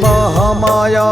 મહામાયા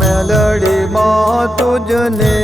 મેલડીમાં તુજને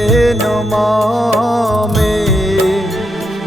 નમામે.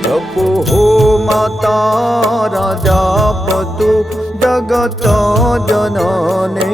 જપુ હો માતા રાજા પતુ જગત જનને.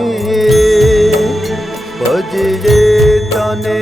ભજીએ તને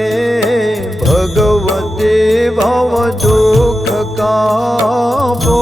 ભગવતી ભવ દુઃખ કાપો.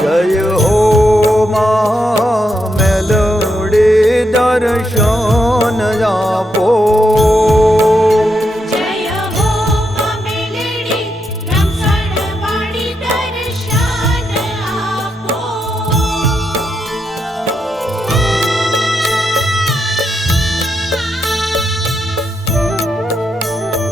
જય હો મા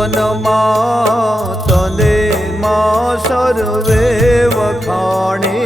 ભુવનમાં તને માં સર્વે વખાણે.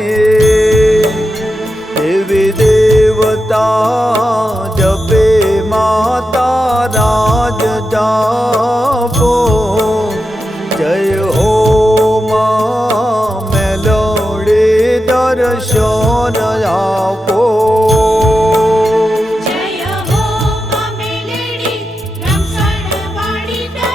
દેવી દેવતા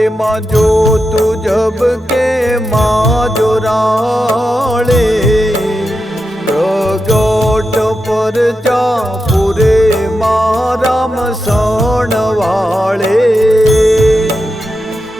યૌવનીમાં જો તું જબ કે માં જોરાળે પ્રગટ પર ચાપુરે મારામ સણવાળે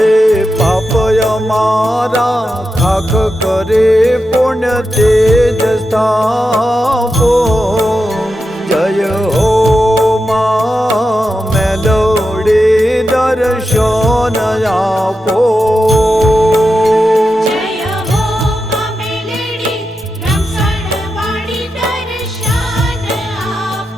એ પાપય મારા ખાખ કરે પુણ્ય તેજ સ્થાપો. જય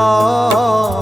জন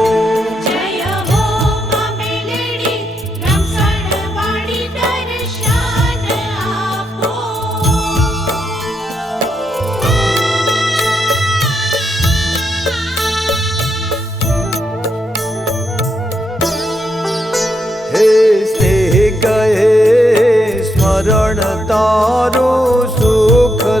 શરણ તારું સુખદાયે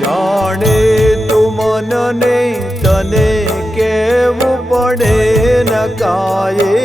જાણે તું મનને તને કેવું પડે ન કાયે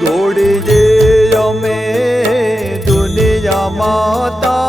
દોડી જે અમે દુનિયા માતા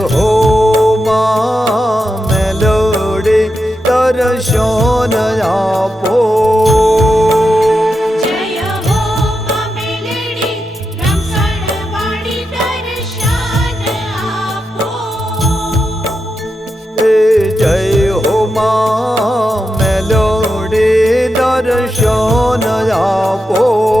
পো